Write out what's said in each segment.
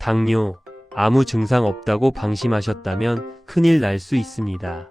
당뇨, 아무 증상 없다고 방심하셨다면 큰일 날 수 있습니다.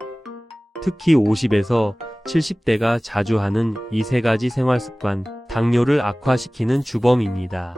특히 50에서 70대가 자주 하는 이 세 가지 생활 습관, 당뇨를 악화시키는 주범입니다.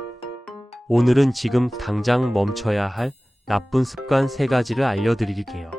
오늘은 지금 당장 멈춰야 할 나쁜 습관 세 가지를 알려드릴게요.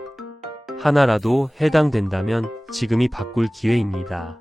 하나라도 해당된다면 지금이 바꿀 기회입니다.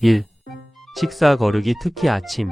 1. 식사 거르기 특히 아침.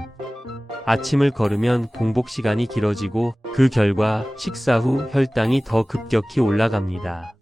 아침을 거르면 공복 시간이 길어지고 그 결과 식사 후 혈당이 더 급격히 올라갑니다.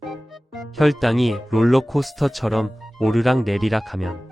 혈당이 롤러코스터처럼 오르락 내리락 하면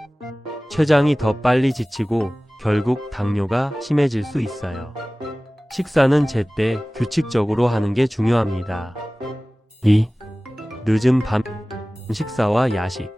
췌장이 더 빨리 지치고 결국 당뇨가 심해질 수 있어요. 식사는 제때 규칙적으로 하는 게 중요합니다. 2. 늦은 밤 식사와 야식.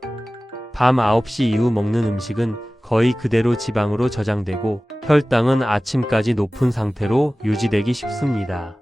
밤 9시 이후 먹는 음식은 거의 그대로 지방으로 저장되고 혈당은 아침까지 높은 상태로 유지되기 쉽습니다.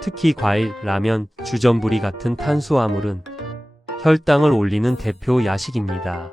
특히 과일, 라면, 주전부리 같은 탄수화물은 혈당을 올리는 대표 야식입니다.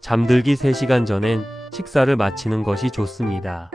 잠들기 3시간 전엔 식사를 마치는 것이 좋습니다.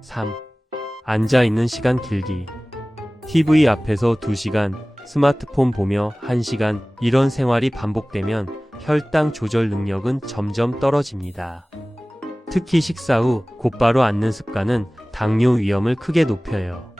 3. 앉아 있는 시간 길기. TV 앞에서 2시간, 스마트폰 보며 1시간, 이런 생활이 반복되면 혈당 조절 능력은 점점 떨어집니다. 특히 식사 후 곧바로 앉는 습관은 당뇨 위험을 크게 높여요.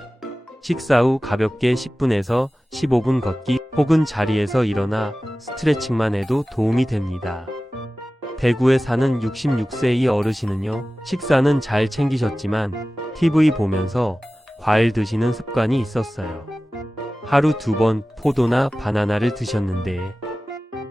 식사 후 가볍게 10분에서 15분 걷기 혹은 자리에서 일어나 스트레칭만 해도 도움이 됩니다. 대구에 사는 66세 이 어르신은요, 식사는 잘 챙기셨지만 TV 보면서 과일 드시는 습관이 있었어요. 하루 두 번 포도나 바나나를 드셨는데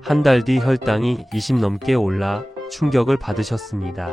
한 달 뒤 혈당이 20 넘게 올라 충격을 받으셨습니다.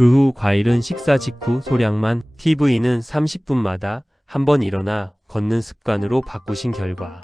그 후 과일은 식사 직후 소량만 TV는 30분마다 한 번 일어나 걷는 습관으로 바꾸신 결과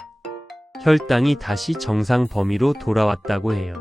혈당이 다시 정상 범위로 돌아왔다고 해요.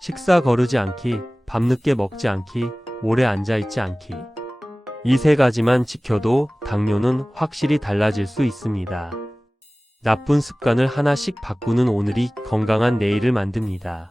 식사 거르지 않기, 밤늦게 먹지 않기, 오래 앉아있지 않기. 이 세 가지만 지켜도 당뇨는 확실히 달라질 수 있습니다. 나쁜 습관을 하나씩 바꾸는 오늘이 건강한 내일을 만듭니다.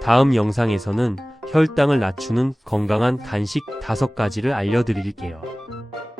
다음 영상에서는 혈당을 낮추는 건강한 간식 5가지를 알려드릴게요.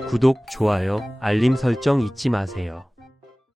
구독, 좋아요, 알림 설정 잊지 마세요.